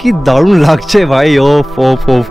কি দারুণ লাগছে ভাই, ওফ ওফ ওফ।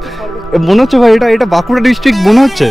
মনে হচ্ছে ভাই, এটা এটা বাঁকুড়া ডিস্ট্রিক্ট মনে হচ্ছে?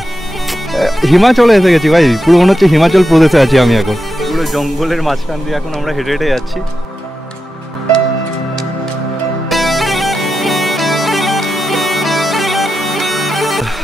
হিমাচলে এসে গেছি ভাই, পুরো মনে হচ্ছে হিমাচল প্রদেশে আছি আমি এখন। পুরো জঙ্গলের মাঝখান দিয়ে এখন আমরা হেঁটে হেঁটে যাচ্ছি।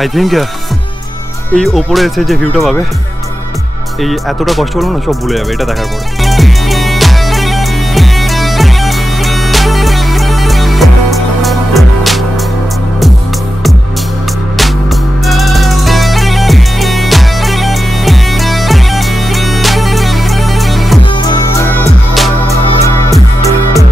আই থিঙ্ক এই ওপরে এসে যে ভিউটা পাবে, এই এতটা কষ্ট হলো না, সব ভুলে যাবে, এটা দেখার পরে।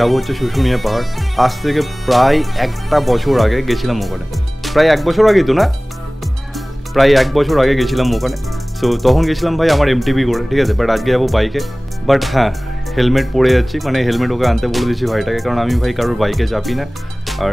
যাব হচ্ছে শুশুনিয়া পাহাড়। আজ থেকে প্রায় একটা বছর আগে গেছিলাম ওখানে। প্রায় এক বছর আগেই তো না? প্রায় এক বছর আগে গেছিলাম ওখানে। সো তখন গেছিলাম ভাই আমার এমটিভি করে, ঠিক আছে? বাট আজকে যাব বাইকে বাট হ্যাঁ হেলমেট পরে যাচ্ছি। মানে হেলমেট ওকে আনতে বলে দিচ্ছি ভাইটাকে। কারণ আমি ভাই কারোর বাইকে চাপি না। আর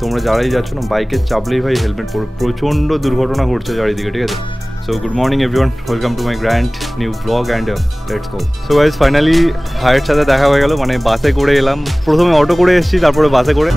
তোমরা যারাই যাচ্ছ না বাইকে চাপলেই ভাই হেলমেট পরে প্রচণ্ড দুর্ঘটনা ঘটছে চারিদিকে, ঠিক আছে? So good morning everyone welcome to my grand new vlog and let's go so guys finally ভাইয়ের সাথে দেখা হয়ে গেল। মানে বাসে করে এলাম। প্রথমে অটো করে এসেছি, তারপরে বাসে করে।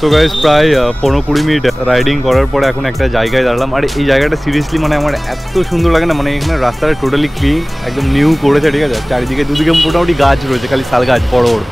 সো গাইজ প্রায় পনেরো কুড়ি মিনিট রাইডিং করার পরে এখন একটা জায়গায় দাঁড়ালাম। আর এই জায়গাটা সিরিয়াসলি মানে আমার এত সুন্দর লাগে না মানে এখানে রাস্তাটা টোটালি ক্লিন একদম নিউ করেছে, ঠিক আছে? চারিদিকে, দুদিকে মোটামুটি গাছ রয়েছে, খালি শাল গাছ, বড় বড়।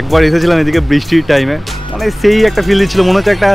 একবার এসেছিলাম এদিকে বৃষ্টির টাইমে মানে সেই একটা ফিল দিচ্ছিল, মনে হচ্ছে একটা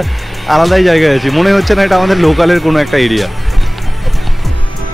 আলাদাই জায়গায় আছি। মনে হচ্ছে না এটা আমাদের লোকালের কোনো একটা এরিয়া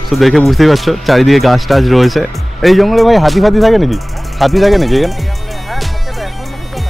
সো দেখে বুঝতেই পারছ, চারিদিকে গাছ টাছ রয়েছে। এই জঙ্গলে ভাই হাতি ফাতি থাকে নাকি? হাতি থাকে নাকি এখানে?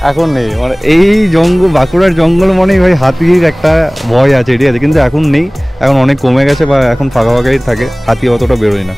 এখন নেই। মানে এই জঙ্গল, বাঁকুড়ার জঙ্গল মনেই ভাই হাতির একটা ভয় আছে, ঠিক আছে? কিন্তু এখন নেই। এখন অনেক কমে গেছে বা এখন ফাঁকা ফাঁকাই থাকে। হাতি অতটা বেরোয় না।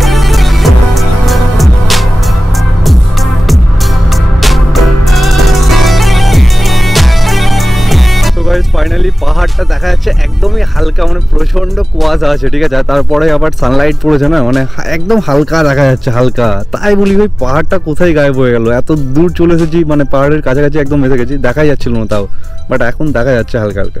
ফাইনালি পাহাড়টা দেখা যাচ্ছে একদমই হালকা মানে প্রচণ্ড কুয়াশা আছে, ঠিক আছে? তারপরে আবার সানলাইট পড়েছে না মানে একদম হালকা দেখা যাচ্ছে, হালকা। তাই বলি ওই পাহাড়টা কোথায় গায়েব হয়ে গেল? এত দূর চলে এসেছি মানে পাহাড়ের কাছাকাছি একদম এসে গেছি, দেখাই যাচ্ছিল না তাও। বাট এখন দেখা যাচ্ছে হালকা হালকা।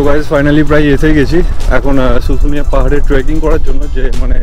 সো গাইজ ফাইনালি প্রায় এসে গেছি। এখন শুশুনিয়া পাহাড়ে ট্রেকিং করার জন্য যে মানে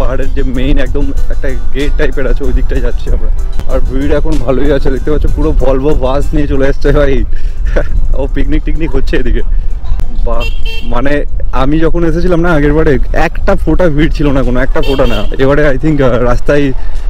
পাহাড়ের যে মেইন একদম একটা গেট টাইপের আছে, ওই দিকটায় যাচ্ছি আমরা। আর ভিড় এখন ভালোই আছে, দেখতে পাচ্ছ, পুরো ভলভো বাস নিয়ে চলে এসছে ভাই। ও পিকনিক টিকনিক হচ্ছে এদিকে। বা মানে আমি যখন এসেছিলাম না আগের বারে, একটা ফোটা ভিড় ছিল না কোনো, একটা ফোটা না। এবারে আই থিঙ্ক রাস্তায়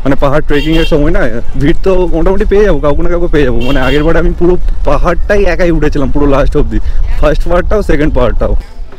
মানে পাহাড় ট্রেকিংয়ের সময় না, ভিড় তো মোটামুটি পেয়ে যাব, কাউকে না কাউকে পেয়ে যাব। মানে আগের বারে আমি পুরো পাহাড়টাই একাই উঠেছিলাম, পুরো লাস্ট অবধি। ফার্স্ট পাহাড়টাও সেকেন্ড পাহাড়টাও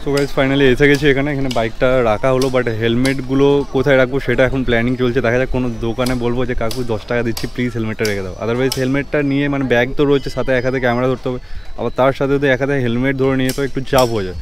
সো গাইজ ফাইনালি এসে গেছি এখানে। এখানে বাইকটা রাখা হলো বাট হেলমেটগুলো কোথায় রাখব সেটা এখন প্ল্যানিং চলছে। দেখা যাক, কোনো দোকানে বলব যে, কাকু, দশ টাকা দিচ্ছি প্লিজ হেলমেটটা রেখে দাও। আদারওয়াইজ হেলমেটটা নিয়ে মানে ব্যাগ তো রয়েছে, সাথে এক হাতে ক্যামেরা ধরতে হবে। আবার তার সাথে যদি এক হাতে হেলমেট ধরে নিয়ে, তো একটু চাপ হয়ে যায়।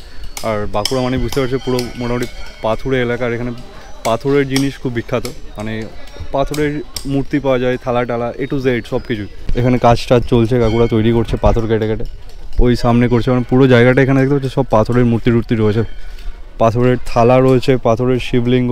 আর বাঁকুড়া মানে বুঝতে পারছ, পুরো মোটামুটি পাথুরে এলাকার এখানে পাথরের জিনিস খুব বিখ্যাত। মানে পাথরের মূর্তি পাওয়া যায় থালা টালা এ টু জেড সব কিছু এখানে কাজ টাজ চলছে, কাকুরা তৈরি করছে পাথর কেটে কেটে। ওই সামনে করছে মানে পুরো জায়গাটা এখানে দেখতে পাচ্ছ, সব পাথরের মূর্তি টুর্তি রয়েছে। পাথরের থালা রয়েছে, পাথরের শিবলিঙ্গ,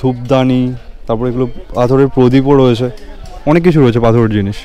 ধূপদানি, তারপরে এগুলো, পাথরের প্রদীপও রয়েছে। অনেক কিছু রয়েছে পাথরের জিনিস।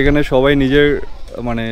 এখানে সবাই নিজের মানে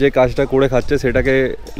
যে কাজটা করে খাচ্ছে, সেটাকে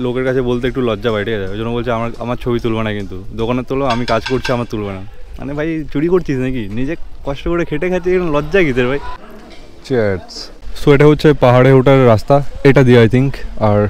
লোকের কাছে বলতে একটু লজ্জা পায়, ঠিক আছে? ওই জন্য বলছে, আমার আমার ছবি তুলবে না কিন্তু। দোকানে তোলো, আমি কাজ করছি, আমার তুলবে না। মানে ভাই, চুরি করছিস নাকি? নিজে কষ্ট করে খেটে খাচ্ছিস লজ্জা কিসের ভাই? চেয়ার্স সো এটা হচ্ছে পাহাড়ে ওঠার রাস্তা। এটা দিয়ে আই থিঙ্ক আর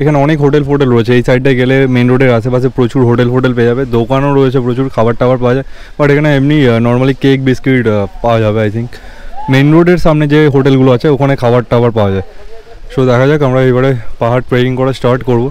এখানে অনেক হোটেল ফোটেল রয়েছে। এই সাইডটায় গেলে মেন রোডের আশেপাশে প্রচুর হোটেল ফোটেল পেয়ে যাবে। দোকানও রয়েছে প্রচুর খাবার টাবার পাওয়া যায়। বাট এখানে এমনি নর্মালি কেক বিস্কিট পাওয়া যাবে আই থিঙ্ক মেন রোডের সামনে যে হোটেলগুলো আছে, ওখানে খাবার টাবার পাওয়া যায়। সো দেখা যাক, আমরা এবারে পাহাড় ট্রেকিং করা স্টার্ট করব।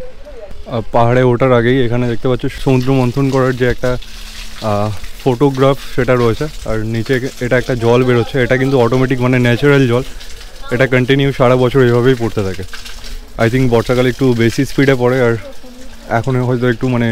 পাহাড়ে ওঠার আগেই এখানে দেখতে পাচ্ছ, সমুদ্র মন্থন করার যে একটা ফটোগ্রাফ সেটা রয়েছে। আর নিচে এটা একটা জল বেরোচ্ছে। এটা কিন্তু অটোমেটিক মানে ন্যাচারাল জল। এটা কন্টিনিউ সারা বছর এভাবেই পড়তে থাকে। আই থিঙ্ক বর্ষাকালে একটু বেশি স্পিডে পড়ে আর এখন হয়তো একটু মানে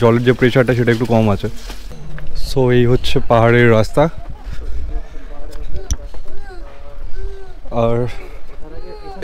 জলের যে প্রেশারটা সেটা একটু কম আছে। সো এই হচ্ছে পাহাড়ের রাস্তা। আর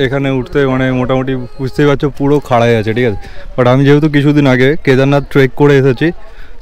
এখানে উঠতে মানে মোটামুটি বুঝতেই পারছ পুরো খাড়াই আছে, ঠিক আছে? বাট আমি যেহেতু কিছুদিন আগে কেদারনাথ ট্রেক করে এসেছি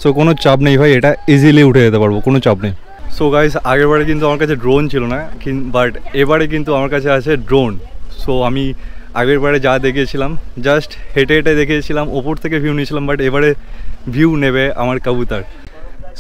সো কোনো চাপ নেই ভাই, এটা ইজিলি উঠে যেতে পারব, কোনো চাপ নেই। সো গাইস আগেরবারে কিন্তু আমার কাছে ড্রোন ছিল না বাট এবারে কিন্তু আমার কাছে আছে ড্রোন সো আমি আগের বারে যা দেখিয়েছিলাম জাস্ট হেঁটে হেঁটে দেখিয়েছিলাম, ওপর থেকে ভিউ নিয়েছিলাম বাট এবারে ভিউ নেবে আমার কবুতর।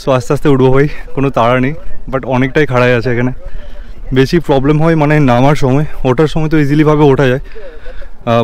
সো আস্তে আস্তে উঠবো ভাই, কোনো তাড়া নেই বাট অনেকটাই খাড়াই আছে এখানে। বেশি প্রবলেম হয় মানে নামার সময়, ওঠার সময় তো ইজিলিভাবে ওঠা যায়।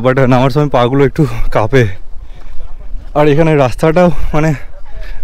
বাট নামার সময় পাগুলো একটু কাঁপে। আর এখানে রাস্তাটাও মানে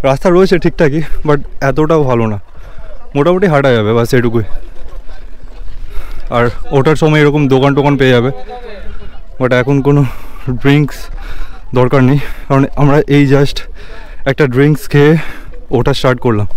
রাস্তা রয়েছে ঠিকঠাকই বাট এতটাও ভালো না। মোটামুটি হাঁটা যাবে, বাস এটুকুই আর ওঠার সময় এরকম দোকান টোকান পেয়ে যাবে। বাট এখন কোনো ড্রিঙ্কস দরকার নেই। কারণ আমরা এই জাস্ট একটা ড্রিঙ্কস খেয়ে ওটা স্টার্ট করলাম।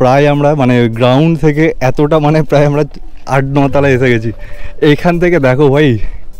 প্রায় আমরা মানে গ্রাউন্ড থেকে এতটা মানে প্রায় আমরা আট নতলায় এসে গেছি। এইখান থেকে দেখো ভাই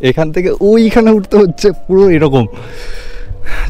এখান থেকে ওইখানে উঠতে হচ্ছে পুরো এরকম।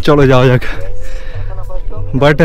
চলো যাওয়া যাক। বাট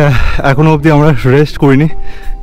এখনও অবধি আমরা রেস্ট করিনি।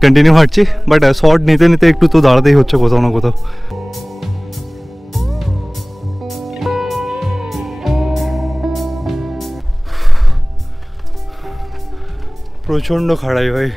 কন্টিনিউ হাঁটছি। বাট শর্ট নিতে নিতে একটু তো দাঁড়াতেই হচ্ছে কোথাও না কোথাও। প্রচণ্ড খাড়াই ভাই।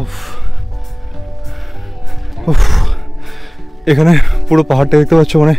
উফ। এখানে পুরো পাহাড়টা দেখতে পাচ্ছ মানে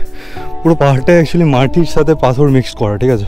পুরো পাহাড়টা অ্যাকচুয়ালি মাটির সাথে পাথর মিক্স করা, ঠিক আছে?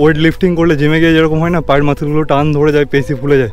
ওয়েট লিফটিং করলে জিমে গিয়ে যেরকম হয় না পায়ের মাসেলগুলো টান ধরে যায় পেশি ফুলে যায়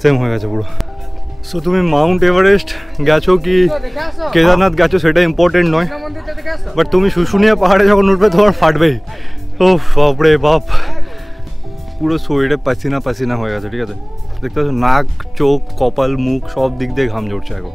সেম হয়ে গেছে পুরো। সো তুমি মাউন্ট এভারেস্ট গেছো কি? কেদারনাথ গেছো সেটা ইম্পর্টেন্ট নয়। বাট তুমি শুশুনিয়া পাহাড়ে যখন উঠবে তোমার ফাটবেই। ও বাপরে বাপ। পুরো শরীরে পাসিনা পাসিনা হয়ে গেছে ঠিক আছে? দেখতে পাচ্ছ নাক চোখ কপাল মুখ সব দিক দিয়ে ঘাম ঝরছে এখন।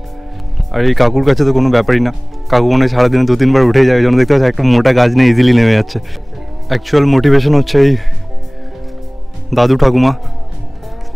আর এই কাকুর কাছে তো কোনো ব্যাপারই না। কাকু মনে সারাদিনে দু তিনবার উঠে যায় ওই জন্য দেখতে পাচ্ছ একটা মোটা গাছ নিয়ে ইজিলি নেমে যাচ্ছে। অ্যাকচুয়াল মোটিভেশন হচ্ছে এই দাদু ঠাকুমা।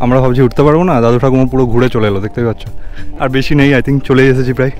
আমরা ভাবছি উঠতে পারব না, দাদু ঠাকুমা পুরো ঘুরে চলে এলো, দেখতে পাচ্ছ? আর বেশি নেই আই থিঙ্ক চলে এসেছি প্রায়।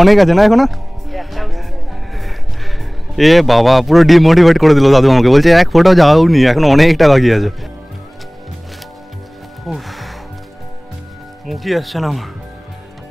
অনেক আছে না এখনও? এ বাবা, পুরো ডিমোটিভেট করে দিল দাদু আমাকে। বলছে, এক ফোটাও যাওনি, এখন অনেকটা বাকি আছে। মুখই আসছে না আমার।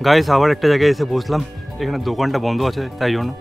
গাইস আবার একটা জায়গায় এসে বসলাম। এখানে দোকানটা বন্ধ আছে, তাই জন্য।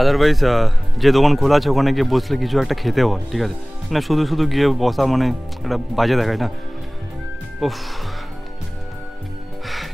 আদারওয়াইজ যে দোকান খোলা আছে, ওখানে গিয়ে বসলে কিছু একটা খেতে হয়, ঠিক আছে? না শুধু শুধু গিয়ে বসা মানে একটা বাজে দেখায় না। উফ।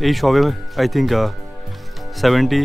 এই সবে আই থিঙ্ক সেভেন্টি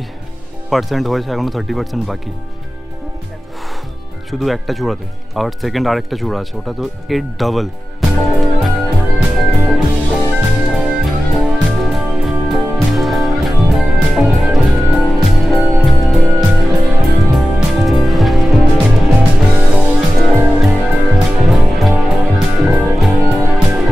পার্সেন্ট হয়েছে এখনও থার্টি পার্সেন্ট বাকি। শুধু একটা চূড়াতে, আবার সেকেন্ড আরেকটা চূড়া আছে, ওটা তো এর ডাবল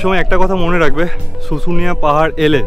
সবসময় একটা কথা মনে রাখবে শুশুনিয়া পাহাড় এলে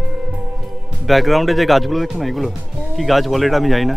ব্যাকগ্রাউন্ডে যে গাছগুলো দেখছ না এগুলো? কি গাছ বলে এটা আমি জানি না।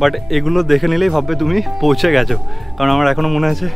বাট এগুলো দেখে নিলেই ভাববে তুমি পৌঁছে গেছো। কারণ আমার এখনও মনে আছে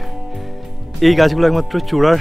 এই গাছগুলো একমাত্র চূড়ার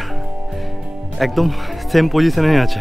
একদম সেম পজিশনে আছে।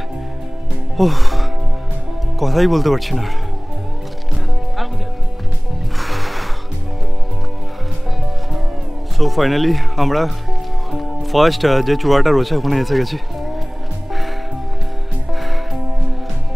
ও কথাই বলতে পারছি না। সো ফাইনালি আমরা ফার্স্ট যে চূড়াটা রয়েছে ওখানে এসে গেছি।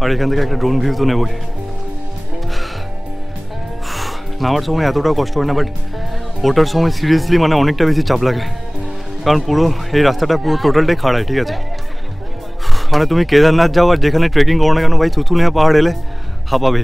আর এখান থেকে একটা ড্রোন ভিউ তো নেবই। নামার সময় এতটাও কষ্ট হয় না বাট ওটার সময় সিরিয়াসলি মানে অনেকটা বেশি চাপ লাগে। কারণ পুরো এই রাস্তাটা পুরো টোটালটাই খাড়ায়, ঠিক আছে? মানে তুমি কেদারনাথ যাও আর যেখানে ট্রেকিং করো না কেন, ভাই থুতুনিয়া পাহাড় এলে হাঁপাবে।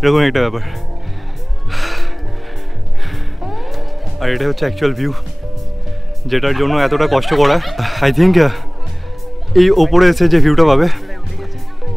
এরকম একটা ব্যাপার। আর এটা হচ্ছে অ্যাকচুয়াল ভিউ যেটার জন্য এতটা কষ্ট করা। আই থিঙ্ক এই ওপরে এসে যে ভিউটা পাবে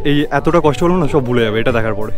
এই এতটা কষ্ট হলো না সব ভুলে যাবে এটা দেখার পরে।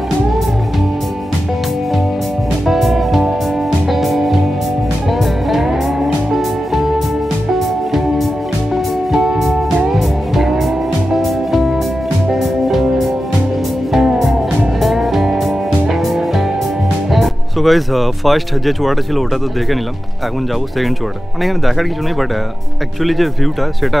গাইজ ফার্স্ট uh, যে চূড়াটা ছিল ওটা তো দেখে নিলাম এখন যাব সেকেন্ড চূড়াটা। মানে এখানে দেখার কিছু নেই বাট অ্যাকচুয়ালি যে ভিউটা সেটা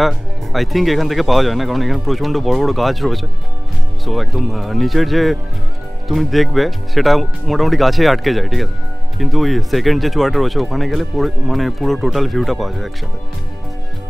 আই থিঙ্ক এখান থেকে পাওয়া যায় না কারণ এখানে প্রচণ্ড বড় বড় গাছ রয়েছে। সো একদম নিচের যে তুমি দেখবে সেটা মোটামুটি গাছে আটকে যায় ঠিক আছে? কিন্তু ওই সেকেন্ড যে চূড়াটা রয়েছে ওখানে গেলে পুরো মানে পুরো টোটাল ভিউটা পাওয়া যায় একসাথে।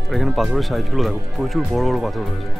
আর এখানে পাথরের সাইজগুলো দেখো প্রচুর বড় বড় পাথর রয়েছে।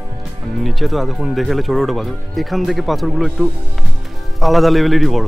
নিচে তো এতক্ষণ দেখে এলে ছোটো ছোটো পাথর। এখান থেকে পাথরগুলো একটু আলাদা লেভেলেরই বড়।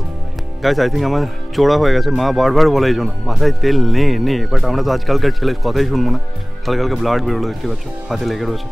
গাইস আই থিঙ্ক আমার চোরা হয়ে গেছে। মা বারবার বলে এই জন্য। মাথায় তেল নে নে বাট আমরা তো আজকালকার ছেলে, কথাই শুনব না। হালকা হালকা ব্লাড বেরোলো, দেখতে পাচ্ছ। হাতে লেগে রয়েছে।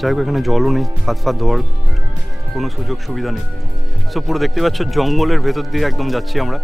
যাই হোক, এখানে জলও নেই, হাত ফাত ধোয়ার কোনো সুযোগ সুবিধা নেই। সো পুরো দেখতে পাচ্ছ, জঙ্গলের ভেতর দিয়ে একদম যাচ্ছি আমরা।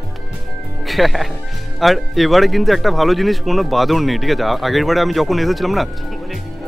আর এবারে কিন্তু একটা ভালো জিনিস, কোনো বাদর নেই, ঠিক আছে? আগের বারে আমি যখন এসেছিলাম না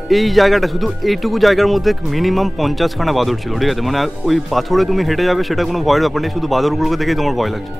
এই জায়গাটা শুধু এইটুকু জায়গার মধ্যে মিনিমাম পঞ্চাশখানা বাদর ছিল, ঠিক আছে? মানে ওই পাথরে তুমি হেঁটে যাবে সেটা কোনো ভয়ের ব্যাপার নেই, শুধু বাদরগুলোকে দেখেই তোমার ভয় লাগছে।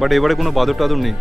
বাট এবারে কোনো বাদর টাদর নেই।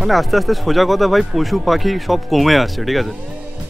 মানে আস্তে আস্তে সোজা কথা ভাই, পশু, পাখি সব কমে আসছে, ঠিক আছে?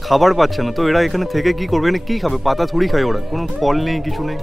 খাবার পাচ্ছে না, তো এরা এখানে থেকে কি করবে? এখানে কী খাবে? পাতা থুড়ি খায় ওরা, কোনো ফল নেই, কিছু নেই।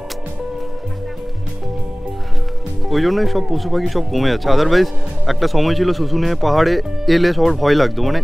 ওই জন্যই সব পশু, পাখি সব কমে যাচ্ছে। আদারওয়াইজ একটা সময় ছিল শুশুনে পাহাড়ে এলে সবার ভয় লাগতো। মানে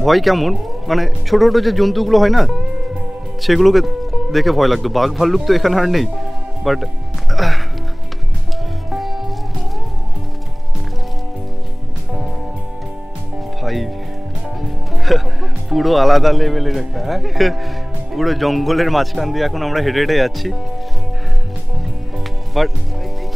ভয় কেমন? মানে ছোট, ছোটো যে জন্তুগুলো হয় না সেগুলোকে দেখে ভয় লাগতো। বাঘ ভাল্লুক তো এখানে আর নেই বাট ভাই, পুরো আলাদা লেভেলের একটা হ্যাঁ? পুরো জঙ্গলের মাঝখান দিয়ে এখন আমরা হেঁটে হেঁটে যাচ্ছি। বাট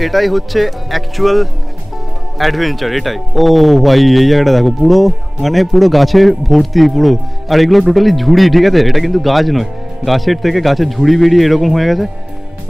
এটাই হচ্ছে অ্যাকচুয়াল অ্যাডভেঞ্চার এটাই। ও ভাই, এই জায়গাটা দেখো, পুরো মানে পুরো গাছের ভর্তি পুরো। আর এগুলো টোটালি ঝুড়ি, ঠিক আছে? এটা কিন্তু গাছ নয়। গাছের থেকে গাছের ঝুড়ি বেরিয়ে এরকম হয়ে গেছে,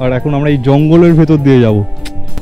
আর এখন আমরা এই জঙ্গলের ভেতর দিয়ে যাব।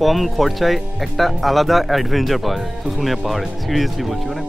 কম খরচায় একটা আলাদা অ্যাডভেঞ্চার পাওয়া যায় শুশুনিয়া পাহাড়ে সিরিয়াসলি বলছি মানে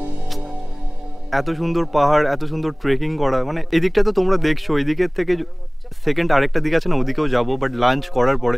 এত সুন্দর পাহাড়, এত সুন্দর ট্রেকিং করা মানে এদিকটা তো তোমরা দেখছ এই দিকের থেকে সেকেন্ড আরেকটা দিক আছে না, ওদিকেও যাব বাট লাঞ্চ করার পরে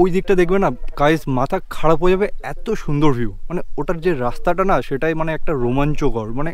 ওই দিকটা দেখবে না গাইস মাথা খারাপ হয়ে যাবে, এত সুন্দর ভিউ মানে ওটার যে রাস্তাটা না, সেটাই মানে একটা রোমাঞ্চকর মানে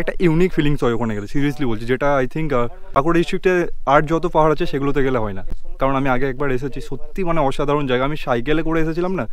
একটা ইউনিক ফিলিংস হয় ওখানে গেলে সিরিয়াসলি বলছি। যেটা আই থিঙ্ক বাঁকুড়া ডিস্ট্রিক্টে আর যত পাহাড় আছে সেগুলোতে গেলে হয় না। কারণ আমি আগে একবার এসেছি, সত্যি মানে অসাধারণ জায়গা। আমি সাইকেলে করে এসেছিলাম না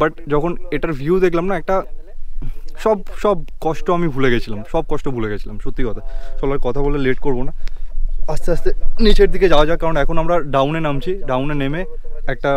বাট যখন এটার ভিউ দেখলাম না, একটা সব সব কষ্ট আমি ভুলে গেছিলাম, সব কষ্ট ভুলে গেছিলাম, সত্যি কথা। চলো কথা বলে লেট করব না। আস্তে আস্তে নিচের দিকে যাওয়া যাক, কারণ এখন আমরা ডাউনে নামছি ডাউনে নেমে একটা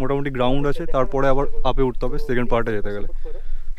মোটামুটি গ্রাউন্ড আছে, তারপরে আবার আপে উঠতে হবে সেকেন্ড পার্টে যেতে গেলে।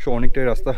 সো অনেকটাই রাস্তা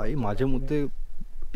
পাই, মাঝে মধ্যে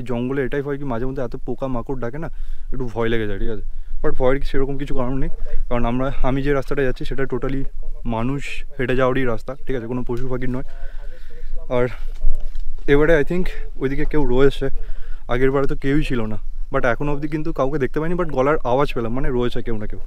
জঙ্গলে এটাই হয় কি মাঝে মধ্যে এত পোকা মাকড় ডাকে না, একটু ভয় লেগে যায়, ঠিক আছে? বাট ভয়ের সেরকম কিছু কারণ নেই, কারণ আমরা, আমি যে রাস্তাটা যাচ্ছি সেটা টোটালি মানুষ হেঁটে যাওয়ারই রাস্তা, ঠিক আছে? কোনো পশু পাখির নয়। আর এবারে আই থিঙ্ক ওইদিকে কেউ রয়েছে, আগের বারে তো কেউই ছিল না বাট এখন অবধি কিন্তু কাউকে দেখতে পাইনি বাট গলার আওয়াজ পেলাম মানে রয়েছে কেউ না কেউ।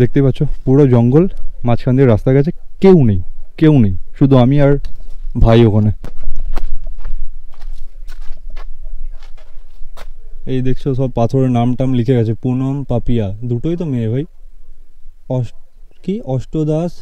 দেখতে পাচ্ছ, পুরো জঙ্গল, মাঝখান দিয়ে রাস্তা গেছে, কেউ নেই কেউ নেই, শুধু আমি আর ভাই ওখানে। এই দেখছ সব পাথরের নাম টাম লিখে গেছে, পুনম পাপিয়া। দুটোই তো মেয়ে ভাই। কি? অষ্টদাস,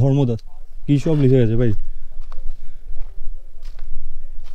ধর্মদাস, কী সব লিখে গেছে ভাই।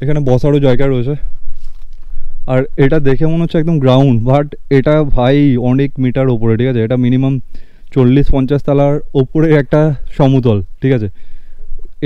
এখানে বসারও জায়গা রয়েছে। আর এটা দেখে মনে হচ্ছে একদম গ্রাউন্ড বাট এটা ভাই অনেক মিটার ওপরে ঠিক আছে? এটা মিনিমাম চল্লিশ পঞ্চাশ তলার ওপরে একটা সমতল, ঠিক আছে?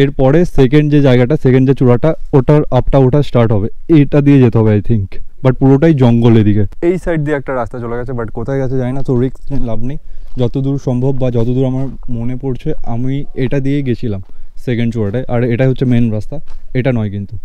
এরপরে সেকেন্ড যে জায়গাটা সেকেন্ড যে চূড়াটা, ওটার আপটা ওঠা স্টার্ট হবে। এটা দিয়ে যেতে হবে আই থিঙ্ক বাট পুরোটাই জঙ্গল এদিকে। এই সাইড দিয়ে একটা রাস্তা চলে গেছে বাট কোথায় গেছে জানি না তো রিক্স লাভ নেই। যতদূর সম্ভব বা যতদূর আমার মনে পড়ছে, আমি এটা দিয়ে গেছিলাম সেকেন্ড চূড়াটায়। আর এটাই হচ্ছে মেন রাস্তা, এটা নয় কিন্তু।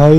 ভাই,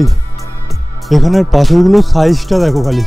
এখানের পাথরগুলোর সাইজটা দেখো খালি।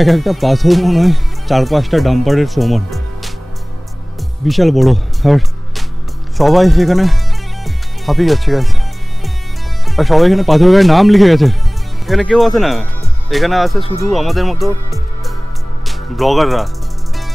এক একটা পাথর মনে হয় চার পাঁচটা ডাম্পারের সমান। বিশাল বড়। আর সবাই এখানে হাঁপিয়ে যাচ্ছে গাছ আর সবাই এখানে পাথর গায়ে নাম লিখে গেছে। এখানে কেউ আসে না? এখানে আসে শুধু আমাদের মতো ব্লগাররা।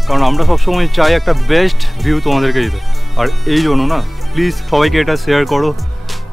কারণ আমরা সবসময় চাই একটা বেস্ট ভিউ তোমাদেরকে দিতে। আর এই জন্য না প্লিজ সবাইকে এটা শেয়ার করো।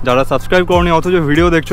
যারা সাবস্ক্রাইব করনি, অথচ ভিডিও দেখছ,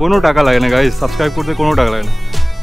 কোনো টাকা লাগে না গাইজ সাবস্ক্রাইব করতে কোনো টাকা লাগে না।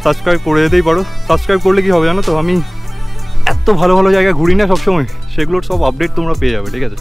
সাবস্ক্রাইব করে যেতেই পারো। সাবস্ক্রাইব করলে কি হবে জানো তো? আমি এত ভালো ভালো জায়গা ঘুরি না সবসময়। সেগুলোর সব আপডেট তোমরা পেয়ে যাবে, ঠিক আছে?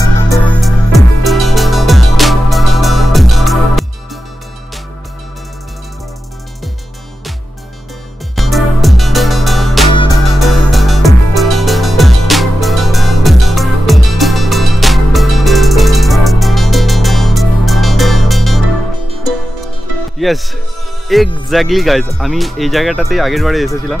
এক্স্যাক্টলি গাইজ আমি এই জায়গাটাতেই আগের বারে এসেছিলাম।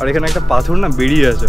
আর এখানে একটা পাথর না বেরিয়ে আছে।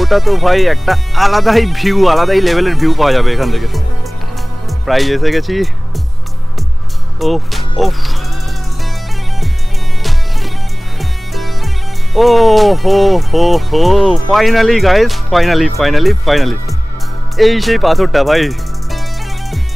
ওটা তো ভাই একটা আলাদাই ভিউ আলাদাই লেভেলের ভিউ পাওয়া যাবে এখান থেকে। প্রায় এসে গেছি। ও ওফ। ও হো হো হো। Finally guys finally finally finally এই সেই পাথরটা, ভাই।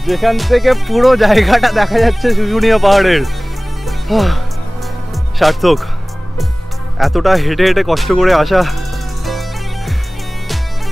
যেখান থেকে পুরো জায়গাটা দেখা যাচ্ছে শুশুনিয়া পাহাড়ের। সার্থক, এতটা হেঁটে হেঁটে কষ্ট করে আসা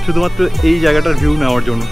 শুধুমাত্র এই জায়গাটার ভিউ নেওয়ার জন্য।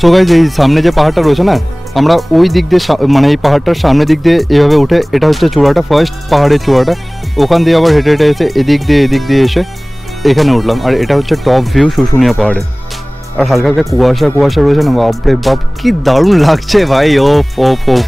সো গাইজ এই সামনে যে পাহাড়টা রয়েছে না, আমরা ওই দিক দিয়ে মানে এই পাহাড়টার সামনের দিক দিয়ে এভাবে উঠে, এটা হচ্ছে চূড়াটা ফার্স্ট পাহাড়ের চূড়াটা। ওখান দিয়ে আবার হেঁটে হেঁটে এসে এদিক দিয়ে এদিক দিয়ে এসে এখানে উঠলাম। আর এটা হচ্ছে টপ ভিউ শুশুনিয়া পাহাড়ে। আর হালকা হালকা কুয়াশা কুয়াশা রয়েছে না? বাপরে বাপ, কি দারুণ লাগছে ভাই। ও ওফ ওফ।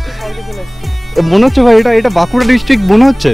মনে হচ্ছে ভাই, এটা এটা বাঁকুড়া ডিস্ট্রিক্ট মনে হচ্ছে?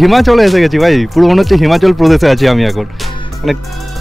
হিমাচলে এসে গেছি ভাই। পুরো মনে হচ্ছে হিমাচল প্রদেশে আছি আমি এখন। মানে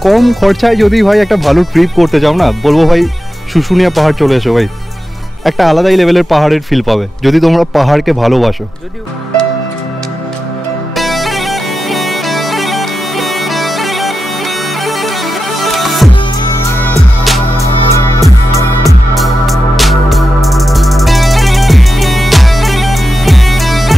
কম খরচায় যদি ভাই একটা ভালো ট্রিপ করতে চাও না, বলব ভাই, শুশুনিয়া পাহাড় চলে এসো ভাই। একটা আলাদাই লেভেলের পাহাড়ের ফিল পাবে। যদি তোমরা পাহাড়কে ভালোবাসো।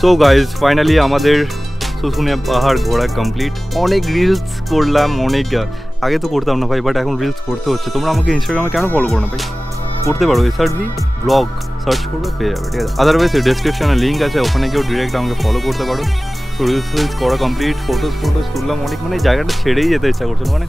সো গাইজ ফাইনালি আমাদের শুশুনিয়া পাহাড় ঘোরা কমপ্লিট অনেক রিলস করলাম, অনেক, আগে তো করতাম না ভাই বাট এখন রিলস করতে হচ্ছে। তোমরা আমাকে ইনস্টাগ্রামে কেন ফলো করো না ভাই? করতে পারো এসআরভি ব্লগ সার্চ করবে, পেয়ে যাবে, ঠিক আছে? আদারওয়াইজ ডিসক্রিপশনে লিঙ্ক আছে, ওখানে কেউ ডিরেক্ট আমাকে ফলো করতে পারো। তো রিলস ফিলস করা কমপ্লিট ফটোস ফটোস তুললাম, অনেক মানে জায়গাটা ছেড়েই যেতে ইচ্ছা করছে না মানে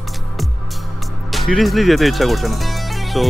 সিরিয়াসলি যেতে ইচ্ছা করছে না। সো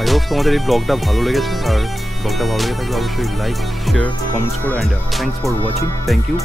আই হোপ তোমাদের এই ব্লগটা ভালো লেগেছে, আর ব্লগটা ভালো লেগে থাকলে অবশ্যই লাইক শেয়ার কমেন্টস করো and thanks for watching thank you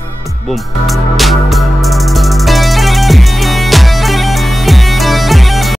boom